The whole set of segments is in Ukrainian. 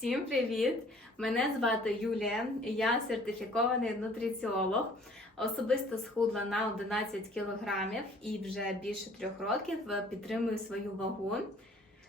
Всім привіт! Мене звати Юлія, я сертифікований нутриціолог. Особисто схудла на 11 кілограмів і вже більше трьох років підтримую свою вагу.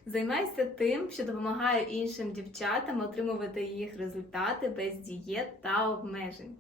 Займаюся тим, що допомагаю іншим дівчатам отримувати їх результати без дієт та обмежень.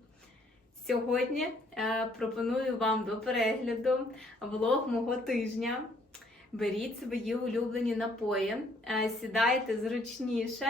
Сьогодні е, пропоную вам до перегляду влог мого тижня. Беріть свої улюблені напої, е, сідайте зручніше,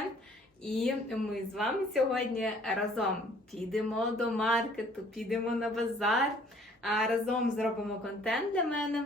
і ми з вами сьогодні разом підемо до маркету, підемо на базар, а разом зробимо контент для мене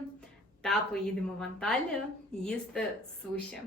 та поїдемо в Анталію їсти суші.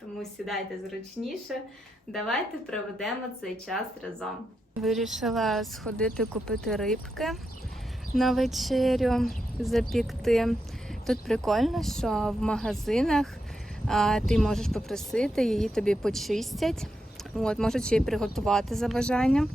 Тому сідайте зручніше, давайте проведемо цей час разом. Вирішила сходити купити рибки на вечерю, запікти. Тут прикольно, що в магазинах ти можеш попросити, її тобі почистять. От, можуть ще й приготувати за бажанням.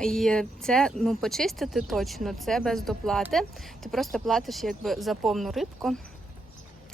І це ну, почистити точно, це без доплати. Ти просто платиш якби за повну рибку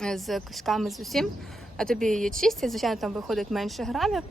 е, з кишками з усім, а тобі її чистять. Звичайно, там виходить менше грамів,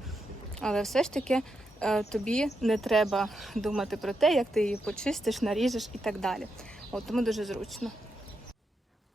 але все ж таки е, тобі не треба думати про те, як ти її почистиш, наріжеш і так далі. От, тому дуже зручно.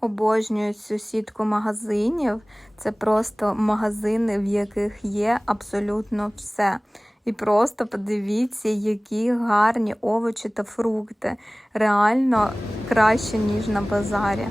Обожнюю цю сітку магазинів. Це просто магазини, в яких є абсолютно все. І просто подивіться, які гарні овочі та фрукти. Реально краще, ніж на базарі.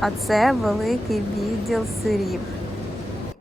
А це великий відділ сирів.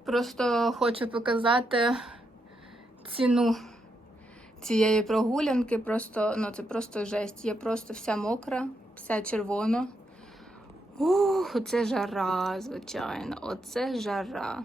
Просто хочу показати ціну цієї прогулянки. Просто, ну це просто жесть. Я просто вся мокра, вся червона. Ух, оце жара, звичайно, оце жара.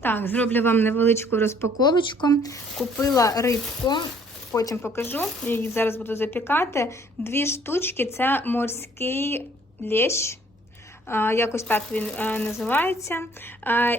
Так, зроблю вам невеличку розпаковочку. Купила рибку, потім покажу. Я її зараз буду запікати. Дві штучки це морський лещ. Якось так він називається.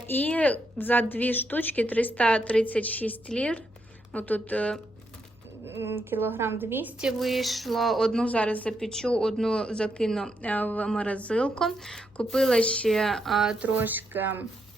І за дві штучки 336 лір. Отут е, кілограм 200 вийшло. Одну зараз запечу, одну закину е, в морозилку. Купила ще трошки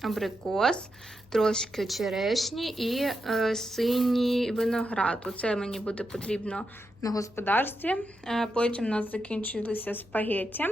абрикос, трошки черешні і е, синій виноград. Оце мені буде потрібно на господарстві. Е, потім у нас закінчилися спагетті.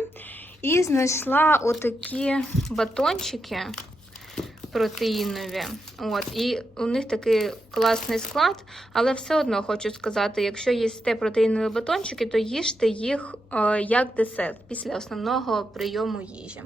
І знайшла отакі батончики протеїнові. От, І у них такий класний склад, але все одно хочу сказати: якщо їсте протеїнові батончики, то їжте їх е, як десерт після основного прийому їжі.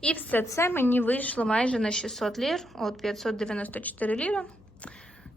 І все це мені вийшло майже на 600 лір, от 594 ліри.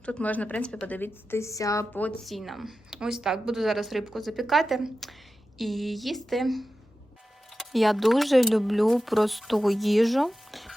Тут можна, в принципі, подивитися по цінам. Ось так. Буду зараз рибку запікати і їсти. Я дуже люблю просту їжу,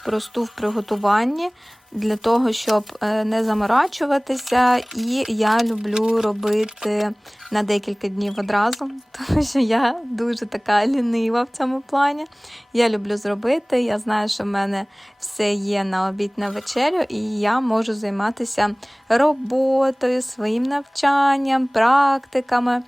просту в приготуванні, для того, щоб е, не заморачуватися. І я люблю робити на декілька днів одразу, тому що я дуже така лінива в цьому плані. Я люблю зробити. Я знаю, що в мене все є на обід на вечерю, і я можу займатися роботою, своїм навчанням, практиками.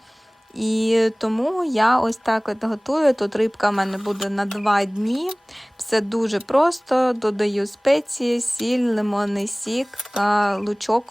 І тому я ось так от готую. Тут рибка в мене буде на 2 дні. Все дуже просто. Додаю спеції, сіль, лимонний сік, та лучок.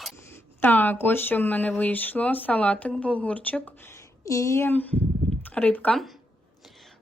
Так, ось що в мене вийшло: салатик, булгурчик і рибка.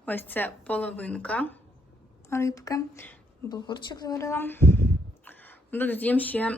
Ось це половинка рибки. Булгурчик зварила. Тут з'їм ще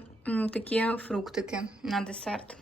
такі фруктики на десерт.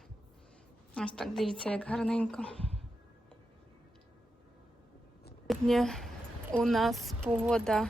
Ось так, дивіться, як гарненько. Сьогодні у нас погода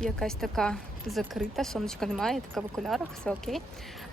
якась така закрита, сонечка немає, така в окулярах, все окей.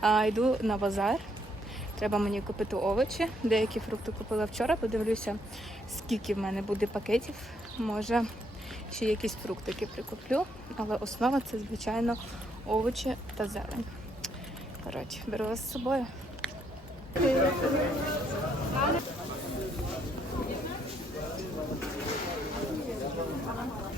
А, йду на базар. Треба мені купити овочі. Деякі фрукти купила вчора. Подивлюся, скільки в мене буде пакетів. Може, ще якісь фруктики прикуплю. Але основа це, звичайно, овочі та зелень. Коротше, беру вас з собою.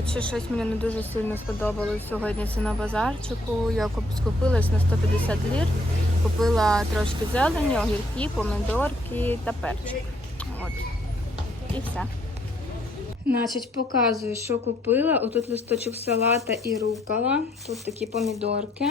Чи щось мені не дуже сильно сподобалось сьогодні це на базарчику. Я куп- скупилась на 150 лір. Купила трошки зелені, огірки, помидорки та перчик. От. І все. Значить, показую, що купила. Отут листочок салата і рукола. Тут такі помідорки,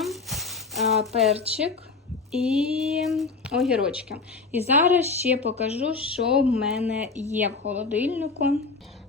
перчик і огірочки. І зараз ще покажу, що в мене є в холодильнику.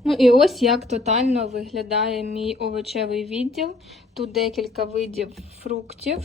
Ну і ось як тотально виглядає мій овочевий відділ. Тут декілька видів фруктів.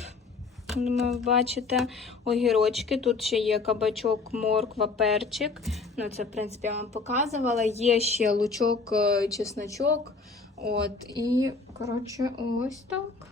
Ви бачите огірочки. Тут ще є кабачок, морква, перчик. Ну, це, в принципі, я вам показувала. Є ще лучок, е, чесночок. От, і, коротше, ось так.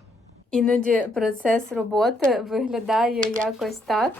Іноді процес роботи виглядає якось так.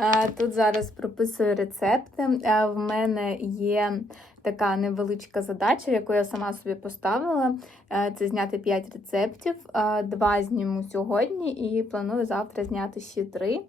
Е, Тут зараз прописую рецепти. Е, В мене є така невеличка задача, яку я сама собі поставила. Е, Це зняти 5 рецептів. Е, Два зніму сьогодні і планую завтра зняти ще 3.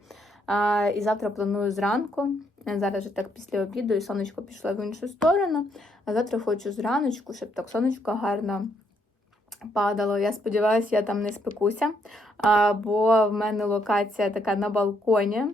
І завтра планую зранку. Е, Зараз же так після обіду і сонечко пішло в іншу сторону. А завтра хочу зраночку, щоб так сонечко гарно падало. Я сподіваюся, я там не спекуся, бо в мене локація така на балконі.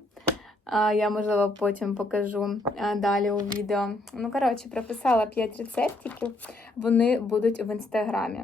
Я, можливо, потім покажу далі у відео. Ну, коротше, прописала 5 рецептиків, вони будуть в інстаграмі.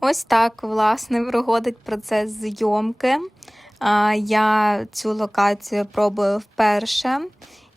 Ось так, власне, проходить процес зйомки. Я цю локацію пробую вперше.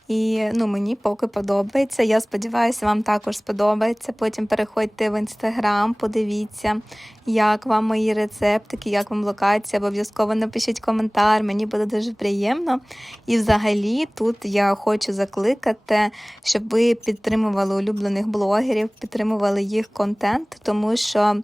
І ну, мені поки подобається. Я сподіваюся, вам також сподобається. Потім переходьте в інстаграм, подивіться, як вам мої рецептики, як вам локація. Обов'язково напишіть коментар, мені буде дуже приємно. І взагалі тут я хочу закликати, щоб ви підтримували улюблених блогерів, підтримували їх контент, тому що.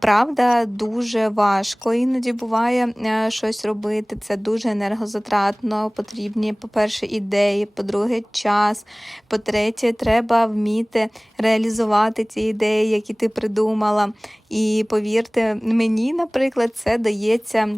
Правда, дуже важко іноді буває е, щось робити. Це дуже енергозатратно. Потрібні, по-перше, ідеї, по-друге, час. По-третє, треба вміти реалізувати ці ідеї, які ти придумала. І повірте, мені, наприклад, це дається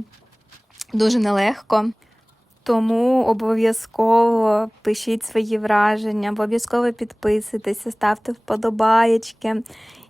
дуже нелегко. Тому обов'язково пишіть свої враження, обов'язково підписуйтеся, ставте вподобаєчки.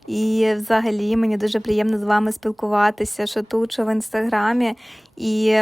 І взагалі мені дуже приємно з вами спілкуватися, що тут, що в інстаграмі. І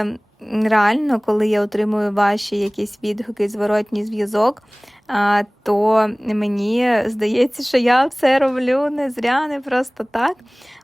реально, коли я отримую ваші якісь відгуки, зворотній зв'язок, то мені здається, що я все роблю не зря, не просто так.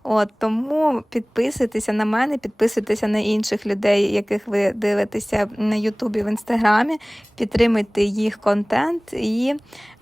От Тому підписуйтеся на мене, підписуйтеся на інших людей, яких ви дивитеся на Ютубі в Інстаграмі, підтримуйте їх контент і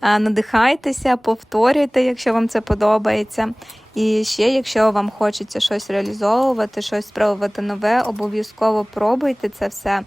надихайтеся, повторюйте, якщо вам це подобається. І ще, якщо вам хочеться щось реалізовувати, щось спробувати нове, обов'язково пробуйте це все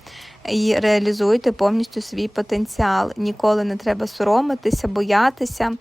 і реалізуйте повністю свій потенціал. Ніколи не треба соромитися, боятися,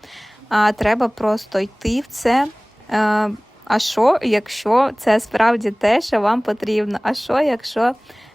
а треба просто йти в це. Е, А що, якщо це справді те, що вам потрібно? А що, якщо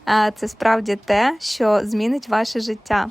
е, це справді те, що змінить ваше життя?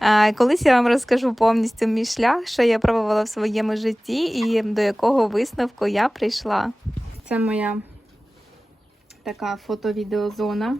Е, Колись я вам розкажу повністю мій шлях, що я пробувала в своєму житті і до якого висновку я прийшла. Це моя така фото-відеозона.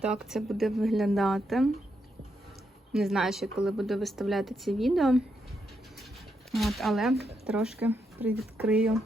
Так це буде виглядати. Не знаю, ще коли буду виставляти ці відео. От, але трошки привідкрию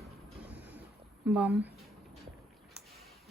вам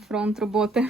фронт роботи.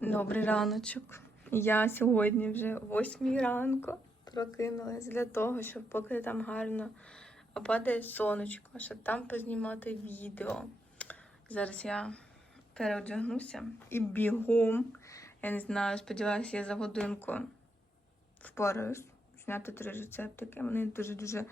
Добрий раночок. Я сьогодні вже о 8 ранку прокинулась для того, щоб поки там гарно падає сонечко, щоб там познімати відео. Зараз я переодягнуся і бігом. Я не знаю, сподіваюся, я за годинку впораюсь. Зняти три рецептики. Вони дуже-дуже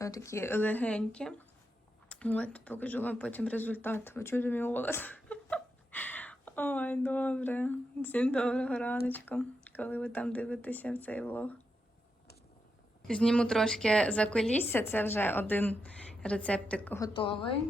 е, такі легенькі. От, покажу вам потім результат. Ви чуєте мій голос? Ой, добре. Всім доброго раночку, коли ви там дивитеся в цей влог. Зніму трошки за колісся, це вже один рецептик готовий.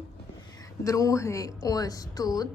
Другий ось тут.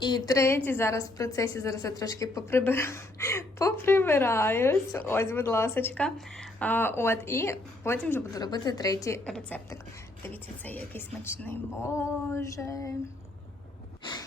І третій зараз в процесі, зараз я трошки поприбираю, поприбираюсь. Ось, будь ласочка. А, от, і потім вже буду робити третій рецептик. Дивіться, це який смачний. Боже.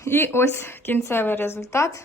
І ось кінцевий результат.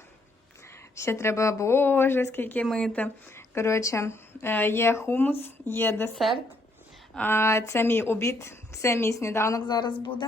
Ще треба, боже, скільки мити. Коротше, е, є хумус, є десерт. Це мій обід, це мій сніданок зараз буде.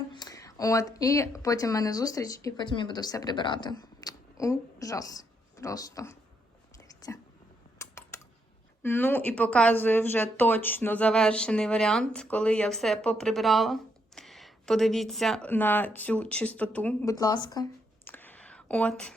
От, і потім в мене зустріч, і потім я буду все прибирати. Ужас. Просто. Дивіться. Ну і показую вже точно завершений варіант, коли я все поприбирала. Подивіться на цю чистоту, будь ласка. От.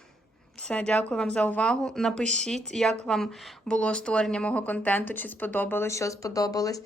Все, дякую вам за увагу. Напишіть, як вам було створення мого контенту, чи сподобалось, що сподобалось.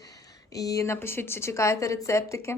І напишіть, чи чекаєте рецептики.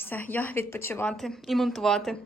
Все, я відпочивати і монтувати.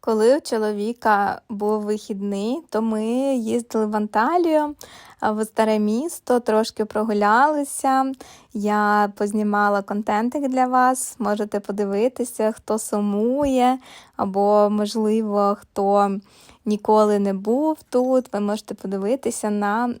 Коли у чоловіка був вихідний, то ми їздили в Анталію, в старе місто, трошки прогулялися. Я познімала контентик для вас. Можете подивитися, хто сумує, або, можливо, хто ніколи не був тут. Ви можете подивитися на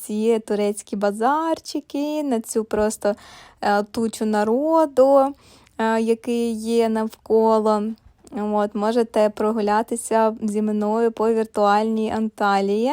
ці турецькі базарчики, на цю просто е, тучу народу, який є навколо. От, можете прогулятися зі мною по віртуальній Анталії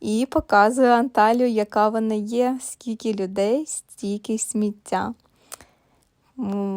і показую Анталію, яка вона є, скільки людей, стільки сміття.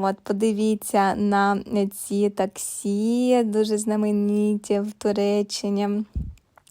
От, подивіться на ці таксі, дуже знамениті в Туреччині.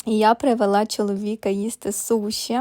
І я привела чоловіка їсти суші.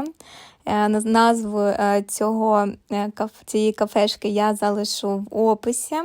Е, Назву е, цього, е, цієї кафешки я залишу в описі.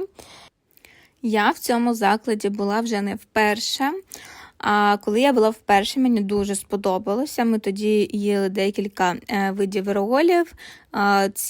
Я в цьому закладі була вже не вперше. А коли я була вперше, мені дуже сподобалося. Ми тоді їли декілька е, видів ролів.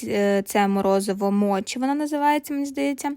Е, Це морозиво мочі, воно називається, мені здається.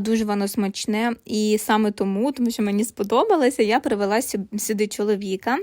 Дуже воно смачне. І саме тому, тому що мені сподобалося, я привела сюди чоловіка.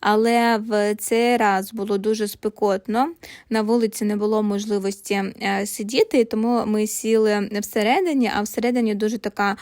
Але в цей раз було дуже спекотно. На вулиці не було можливості е, сидіти, тому ми сіли всередині, а всередині дуже така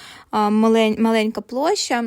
маленька площа.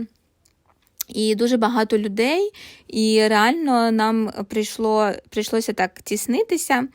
І дуже багато людей, і реально нам прийшло, прийшлося так тіснитися.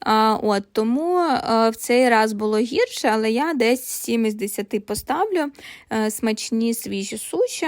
А, от, тому а, в цей раз було гірше, але я десь 7 із 10 поставлю е, смачні свіжі суші,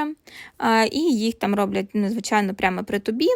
а, і їх там роблять, ну, звичайно, прямо при тобі.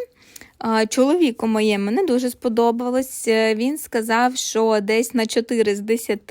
А, Чоловіку моєму не дуже сподобалось. Е, Він сказав, що десь на 4 з 10.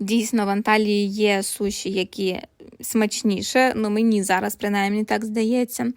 Дійсно, в Анталії є суші, які смачніше. Ну, мені зараз, принаймні, так здається.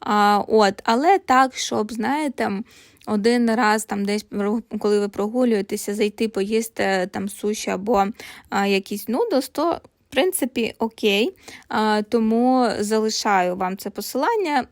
А, от, але так, щоб, знаєте, один раз там десь, коли ви прогулюєтеся, зайти поїсти там суші або а, якісь нудос, то в принципі, окей, тому залишаю вам це посилання.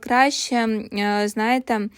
Краще, знаєте,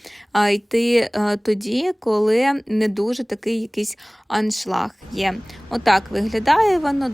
йти тоді, коли не дуже такий якийсь аншлаг є. Отак виглядає воно.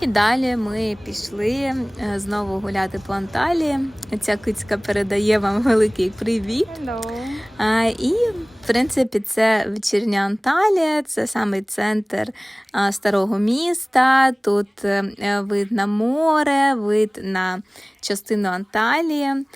І далі ми пішли е, знову гуляти по Анталії. Ця кицька передає вам великий привіт. Hello. і, в принципі, це вечірня Анталія, це саме центр старого міста. Тут е, е, вид на море, вид на частину Анталії.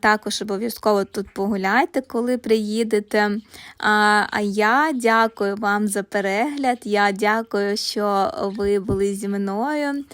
Також обов'язково тут погуляйте, коли приїдете. А, я дякую вам за перегляд. Я дякую, що ви були зі мною.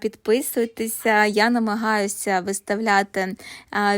Підписуйтеся. Я намагаюся виставляти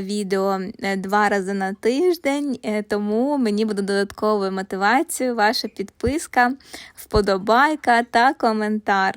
відео е, два рази на тиждень, е, тому мені буде додатковою мотивацією ваша підписка, вподобайка та коментар.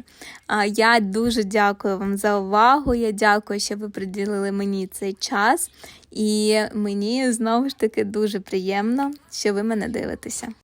Я дуже дякую вам за увагу. Я дякую, що ви приділили мені цей час. І мені знову ж таки дуже приємно, що ви мене дивитеся.